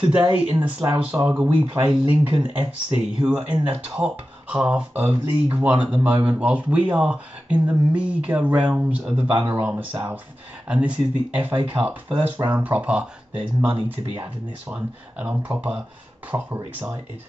Today in the Slough Saga, we play Lincoln FC, who are in the top half of League One at the moment, whilst we are in the meagre realms of the Vanarama South. And this is the FA Cup first round proper. There's money to be had in this one, and I'm proper, proper excited.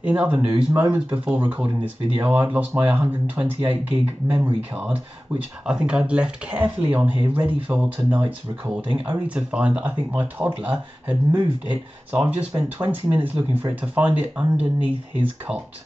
In other news, moments before recording this video, I'd lost my 128 gig memory card, which I think I'd left carefully on here ready for tonight's recording, only to find that I think my toddler had moved it, so I've just spent 20 minutes looking for it to find it underneath his cot.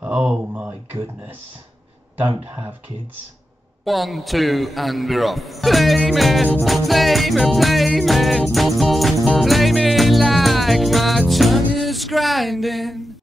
Oh my goodness. Don't have kids. One, two, and we're off. Play me, play me, play me. Play me like my tongue is grinding.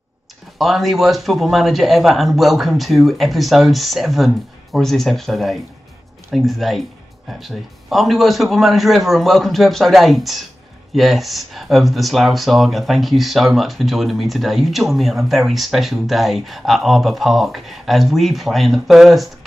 I'm the worst football manager ever, and welcome to episode 7. Or is this episode 8? I think this is 8, actually. I'm the worst football manager ever, and welcome to episode 8. Yes, of the Slough Saga. Thank you so much for joining me today. You joined me on a very special day at Arbour Park as we play in the first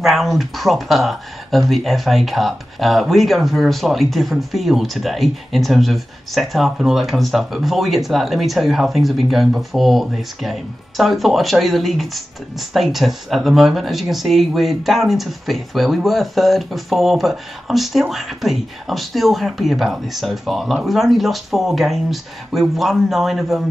round proper of the FA Cup. Uh, we're going for a slightly different field today in terms of setup and all that kind of stuff. But before we get to that, let me tell you how things have been going before this game. So I thought I'd show you the league st- status at the moment. As you can see, we're down into fifth, where we were third before, but I'm still happy. I'm still happy about this so far. Like we've only lost four games, we've won nine of them,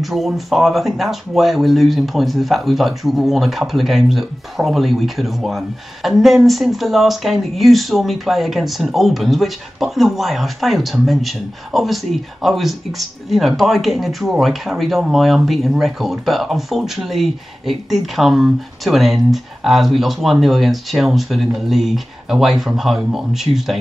drawn five. I think that's where we're losing points. Is the fact that we've like drawn a couple of games that probably we could have won. And then since the last game that you saw me play against St Albans, which by the way I failed to mention. Obviously, I was you know by getting a draw, I carried on my unbeaten record, but unfortunately it did come to an end as we lost 1 0 against Chelmsford in the league away from home on Tuesday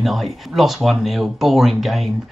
night. Lost 1 0, boring game.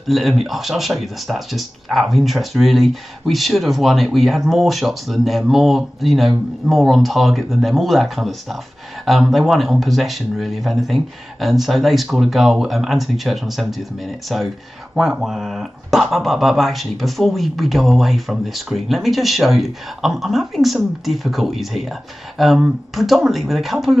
Let me, I'll show you the stats just out of interest, really. We should have won it. We had more shots than them, more, you know, more on target than them, all that kind of stuff. Um, they won it on possession, really, if anything. And so they scored a goal, um, Anthony Church on the 70th minute. So, wah wah. But, but, but, but, but actually, before we, we go away from this screen, let me just show you. I'm, I'm having some difficulties here, um, predominantly with a couple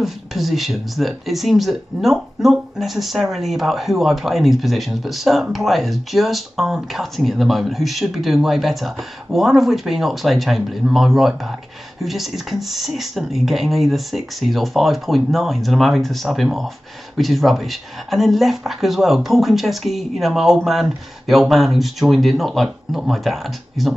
of positions that it seems that not, not necessarily about who I play in these positions, but certain players just aren't cutting it at the moment who should be doing way better. One of which being Oxlade Chamberlain, my right back, who just is consistently getting either sixes or 5.9s and I'm having to sub him off, which is rubbish. And then left back as well, Paul Konchesky, you know, my old man, the old man who's joined in, not like, not my dad, he's not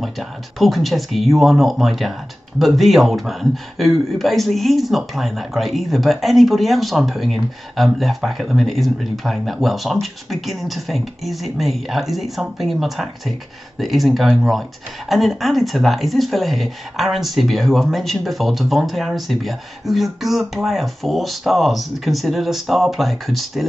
my dad. Paul Konchesky, you are not my dad but the old man, who, who, basically he's not playing that great either. But anybody else I'm putting in um, left back at the minute isn't really playing that well. So I'm just beginning to think: is it me? Uh, is it something in my tactic that isn't going right? And then added to that is this fella here, Aransibia, who I've mentioned before, Devonte Aransibia, who's a good player, four stars, considered a star player, could still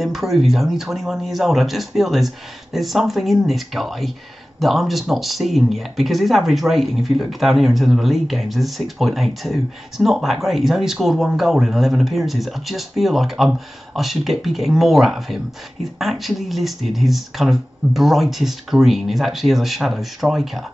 improve. He's only 21 years old. I just feel there's there's something in this guy that I'm just not seeing yet because his average rating, if you look down here in terms of the league games, is 6.82. It's not that great. He's only scored one goal in 11 appearances. I just feel like I'm I should get be getting more out of him. He's actually listed his kind of brightest green is actually as a shadow striker,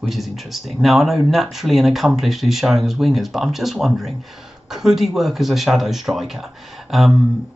which is interesting. Now I know naturally and accomplished he's showing as wingers, but I'm just wondering, could he work as a shadow striker? Um,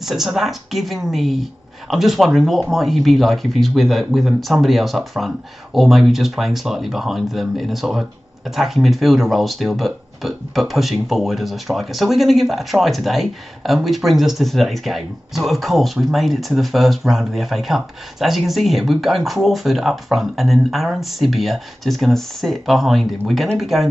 so, so that's giving me I'm just wondering what might he be like if he's with a with a, somebody else up front, or maybe just playing slightly behind them in a sort of attacking midfielder role still, but but but pushing forward as a striker. So we're going to give that a try today, um, which brings us to today's game. So of course we've made it to the first round of the FA Cup. So as you can see here, we're going Crawford up front, and then Aransibia just going to sit behind him. We're going to be going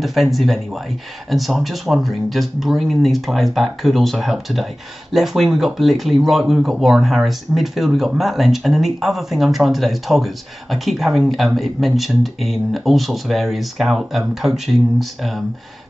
defensive anyway, and so I'm just wondering, just bringing these players back could also help today. Left wing we've got Blickley, right wing we've got Warren Harris, midfield we've got Matt Lench, and then the other thing I'm trying today is Toggers. I keep having um, it mentioned in all sorts of areas, scout um, coachings.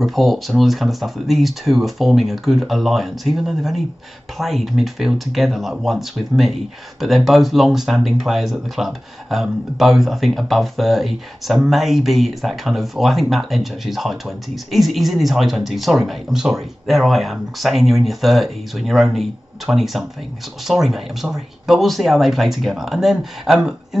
Reports and all this kind of stuff that these two are forming a good alliance, even though they've only played midfield together like once with me. But they're both long-standing players at the club, um, both I think above 30. So maybe it's that kind of. Or I think Matt Lench actually is high 20s. He's, he's in his high 20s. Sorry, mate. I'm sorry. There I am saying you're in your 30s when you're only 20 something. Sorry, mate, I'm sorry. But we'll see how they play together. And then um, in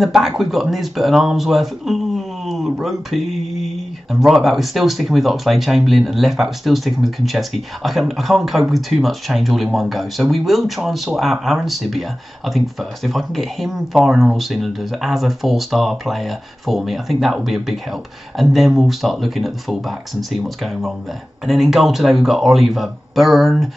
the back, we've got Nisbet and Armsworth. Ooh, ropey. And right back, we're still sticking with Oxlade Chamberlain, and left back, we're still sticking with Konchesky. I can I can't cope with too much change all in one go, so we will try and sort out Aransibia. I think first, if I can get him firing on all cylinders as a four-star player for me, I think that will be a big help. And then we'll start looking at the fullbacks and seeing what's going wrong there. And then in goal today, we've got Oliver Byrne.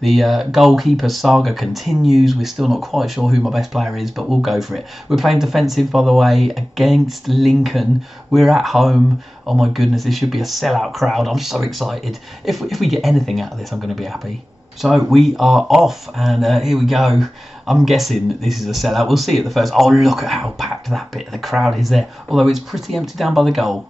The uh, goalkeeper saga continues. We're still not quite sure who my best player is, but we'll go for it. We're playing defensive, by the way, against Lincoln. We're at home. Oh my goodness, this should be a sellout crowd. I'm so excited. If, if we get anything out of this, I'm going to be happy. So we are off, and uh, here we go. I'm guessing this is a sellout. We'll see at the first. Oh, look at how packed that bit of the crowd is there. Although it's pretty empty down by the goal,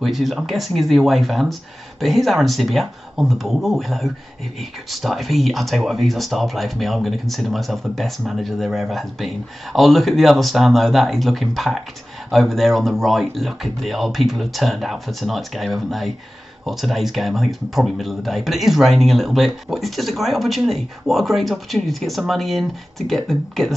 which is, I'm guessing, is the away fans. But here's Aransibia on the ball. Oh, hello. If he could start, if he, I'll tell you what, if he's a star player for me, I'm going to consider myself the best manager there ever has been. Oh, look at the other stand though. That is looking packed over there on the right. Look at the, oh, people have turned out for tonight's game, haven't they? Or today's game. I think it's probably middle of the day, but it is raining a little bit. It's just a great opportunity. What a great opportunity to get some money in, to get the get the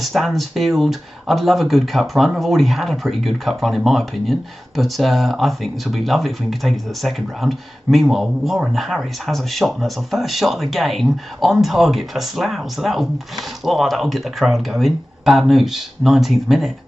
stands filled. I'd love a good cup run. I've already had a pretty good cup run in my opinion, but uh, I think this will be lovely if we can take it to the second round. Meanwhile, Warren Harris has a shot, and that's the first shot of the game on target for Slough. So that'll oh, that'll get the crowd going. Bad news, 19th minute.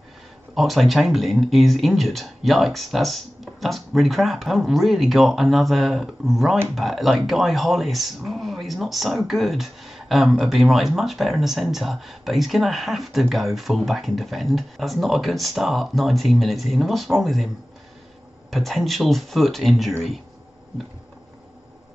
Oxlade Chamberlain is injured. Yikes! That's that's really crap. I haven't really got another right back. Like Guy Hollis, oh, he's not so good um, at being right. He's much better in the centre, but he's going to have to go full back and defend. That's not a good start, 19 minutes in. What's wrong with him? Potential foot injury.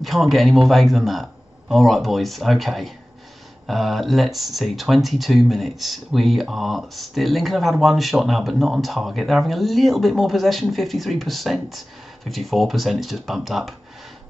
Can't get any more vague than that. All right, boys. Okay. Uh, let's see, 22 minutes. We are still. Lincoln have had one shot now, but not on target. They're having a little bit more possession, 53%. 54%, it's just bumped up.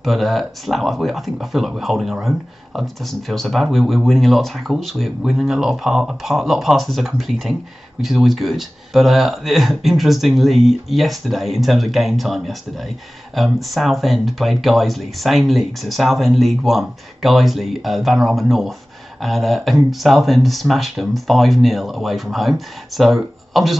But uh, Slough, I think I feel like we're holding our own. It doesn't feel so bad. We're, we're winning a lot of tackles. We're winning a lot of par, a lot of passes are completing, which is always good. But uh, interestingly, yesterday, in terms of game time yesterday, um, Southend played Guiseley, same league, so Southend League One, Guiseley, uh, Vanarama North and, uh, and Southend smashed them 5 0 away from home. So I'm just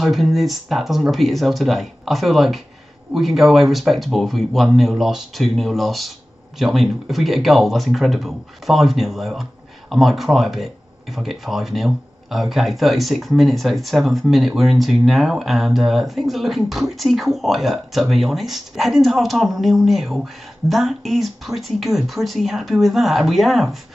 hoping this, that doesn't repeat itself today. I feel like we can go away respectable if we 1 0 loss, 2 0 loss. Do you know what I mean? If we get a goal, that's incredible. 5 0 though, I, I might cry a bit if I get 5 0. Okay, 36th minute, 37th minute we're into now, and uh, things are looking pretty quiet, to be honest. Heading to half time, nil nil. That is pretty good, pretty happy with that. And we have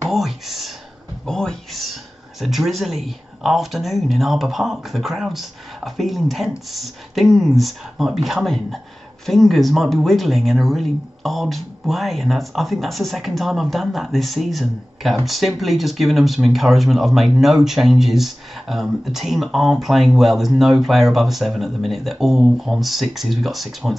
Boys, boys, it's a drizzly afternoon in Arbour Park. The crowds are feeling tense. Things might be coming. Fingers might be wiggling in a really odd way, and that's I think that's the second time I've done that this season. Okay, I've simply just giving them some encouragement. I've made no changes. Um, the team aren't playing well. There's no player above a seven at the minute. They're all on sixes. We've got six point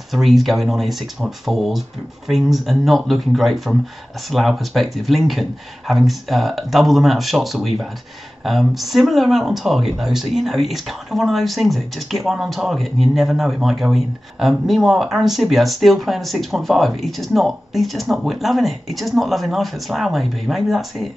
threes going on here, six point fours. Things are not looking great from a Slough perspective. Lincoln having uh, double the amount of shots that we've had. Um, similar amount on target though, so you know it's kind of one of those things that just get one on target and you never know it might go in. Um, meanwhile, Aransibia still playing a 6.5. He's just not. He's just not loving it. He's just not loving life at Slough. Maybe, maybe that's it.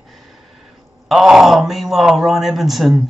Oh, meanwhile, Ryan Edmondson,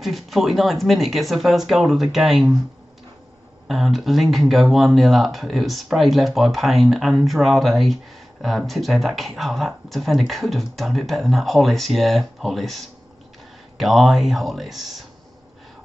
49th minute, gets the first goal of the game. And Lincoln go 1 0 up. It was sprayed left by Payne. Andrade um, tips ahead. That kick. oh, that defender could have done a bit better than that. Hollis, yeah, Hollis. Guy Hollis.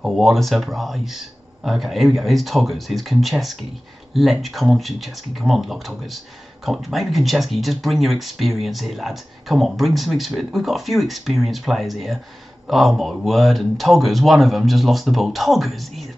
Oh, what a surprise. Okay, here we go. Here's Toggers. Here's Konchesky. Lench. Come on, Konchesky. Come on, Log Toggers. Come on. Maybe Konchesky, just bring your experience here, lad. Come on, bring some experience. We've got a few experienced players here. Oh, my word. And Toggers, one of them, just lost the ball. Toggers, he's a,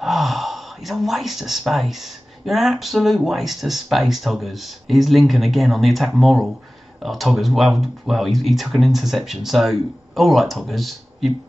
oh, he's a waste of space. You're an absolute waste of space, Toggers. Here's Lincoln again on the attack Morrell. Oh, Toggers, well, well, he, he took an interception. So, all right, Toggers, you,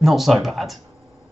not so bad.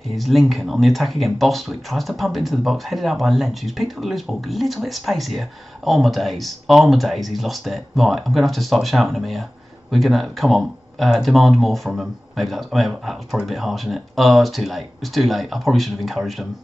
Here's Lincoln on the attack again. Bostwick tries to pump into the box, headed out by Lench, who's picked up the loose ball. A little bit of space here. Oh my days. Oh my days, he's lost it. Right, I'm going to have to start shouting at him here. We're going to, come on, uh, demand more from him. Maybe that's, I mean, that was probably a bit harsh, isn't it? Oh, it's too late. It's too late. I probably should have encouraged him.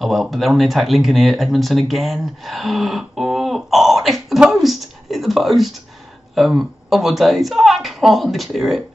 Oh well, but they're on the attack. Lincoln here. Edmondson again. oh, oh, they hit the post. Hit the post. Um, oh my days. Ah, oh, come on, clear it.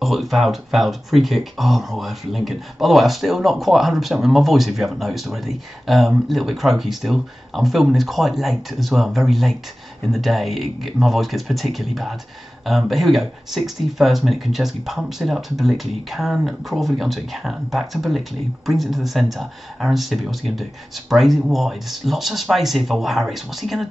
Oh, it fouled, fouled. Free kick. Oh, my word for Lincoln. By the way, I'm still not quite 100% with my voice, if you haven't noticed already. Um, a little bit croaky still. I'm filming this quite late as well. I'm very late in the day. It, my voice gets particularly bad. Um, but here we go. 61st minute. Konchesky pumps it up to Balikli. Can Crawford get onto it? Can. Back to Balikli. Brings it into the centre. Aaron Sibby, what's he going to do? Sprays it wide. Lots of space here for Harris. What's he going to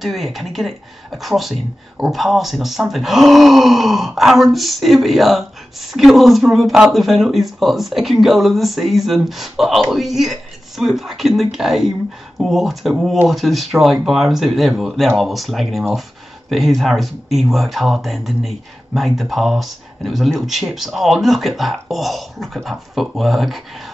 do here? Can he get it a crossing or a passing or something? Aransibia scores from about the penalty spot. Second goal of the season. Oh, yes. We're back in the game. What a, what a strike by Aransibia. They're, they're almost slagging him off. But here's Harris. He worked hard then, didn't he? Made the pass, and it was a little chips. Oh, look at that! Oh, look at that footwork.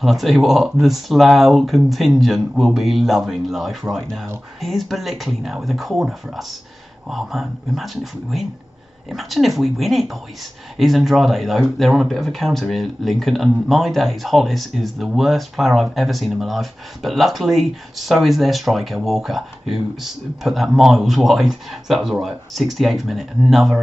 And I'll tell you what, the Slough contingent will be loving life right now. Here's Balikli now with a corner for us. Oh man, imagine if we win. Imagine if we win it, boys. Here's Andrade, though. They're on a bit of a counter here, Lincoln. And my days, Hollis is the worst player I've ever seen in my life. But luckily, so is their striker, Walker, who put that miles wide. So that was all right. 68th minute, another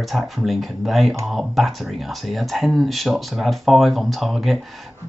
attack from Lincoln. They are battering us here. 10 shots, they've had five on target.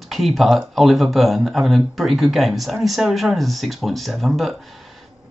Keeper, Oliver Byrne, having a pretty good game. It's only shown as a 6.7, but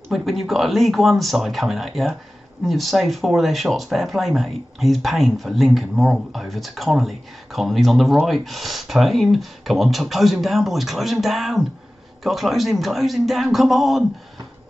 when you've got a League One side coming at you, You've saved four of their shots. Fair play, mate. He's Payne for Lincoln. Morrell over to Connolly. Connolly's on the right. Payne. Come on, close him down, boys. Close him down. Got to close him. Close him down. Come on.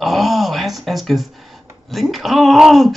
Oh, es- Esgith. Link. Oh,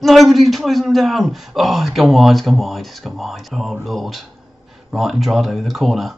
nobody's closing him down. Oh, it's gone wide. It's gone wide. It's gone wide. Oh, Lord. Right, Andrade with the corner.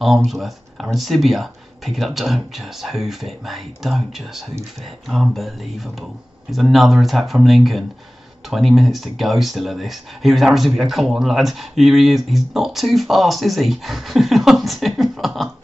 Armsworth. Aransibia. Pick it up. Don't just hoof it, mate. Don't just hoof it. Unbelievable. Here's another attack from Lincoln. 20 minutes to go still of this. Here is Aransibia. Come on, lad. Here he is. He's not too fast, is he? not too fast.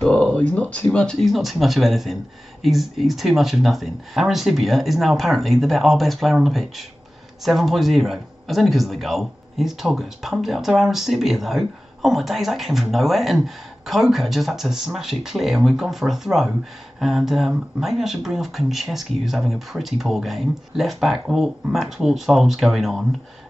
Oh, he's not too much. He's not too much of anything. He's he's too much of nothing. Aransibia is now apparently the our best player on the pitch. 7.0. That's only because of the goal. Here's Toggers. Pumped up to Aransibia though. Oh my days, that came from nowhere. And Coker just had to smash it clear, and we've gone for a throw. And um, maybe I should bring off Konchesky, who's having a pretty poor game. Left back, well, Max Waltzfold's going on.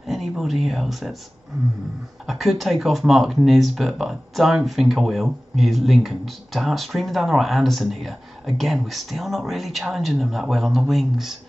Anybody else? That's. Hmm. I could take off Mark Nisbet, but I don't think I will. Here's Lincoln. Down, streaming down the right, Anderson here. Again, we're still not really challenging them that well on the wings.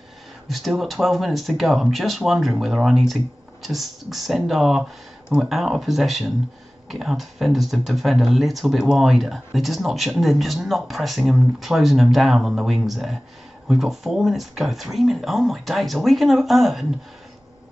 We've still got 12 minutes to go. I'm just wondering whether I need to just send our. When we're out of possession, get our defenders to defend a little bit wider. They're just not they're just not pressing them, closing them down on the wings there. We've got four minutes to go, three minutes. Oh my days, are we going to earn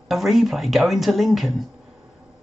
a replay going to Lincoln?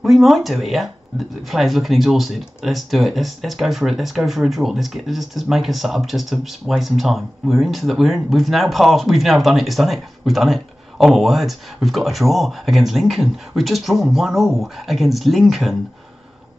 We might do it, yeah. The players looking exhausted. Let's do it. Let's let's go for it. Let's go for a draw. Let's get just just make a sub just to waste some time. We're into that. We're in. We've now passed. We've now done it. It's done it. We've done it. Oh my words! We've got a draw against Lincoln. We've just drawn one all against Lincoln.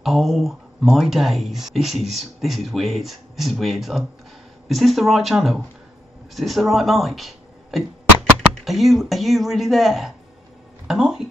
Oh my days! This is this is weird. This is weird. I, is this the right channel? Is this the right mic? Are, are you are you really there? Am I?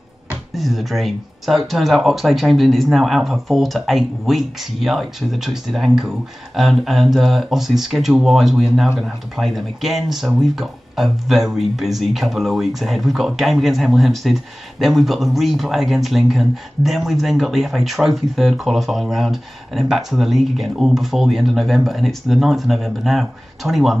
This is a dream. So it turns out Oxlade Chamberlain is now out for four to eight weeks. Yikes, with a twisted ankle. And and uh, obviously schedule wise, we are now going to have to play them again. So we've got a very busy couple of weeks ahead. We've got a game against Hemel Hempstead, then we've got the replay against Lincoln, then we've then got the FA Trophy third qualifying round, and then back to the league again, all before the end of November. And it's the 9th of November now. 21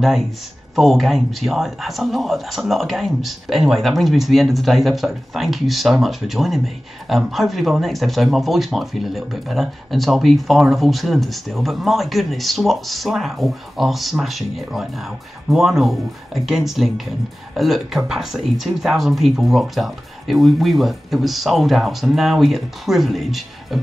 days four games. Yeah, that's a lot. That's a lot of games. But anyway, that brings me to the end of today's episode. Thank you so much for joining me. Um, hopefully, by the next episode, my voice might feel a little bit better, and so I'll be firing off all cylinders still. But my goodness, SWAT Slough are smashing it right now. One all against Lincoln. Uh, look, capacity, two thousand people rocked up. It, we, we were it was sold out. So now we get the privilege of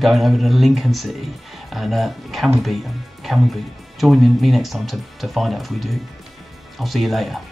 going over to Lincoln City, and uh, can we beat them? Can we beat? Them? Join me next time to, to find out if we do. I'll see you later.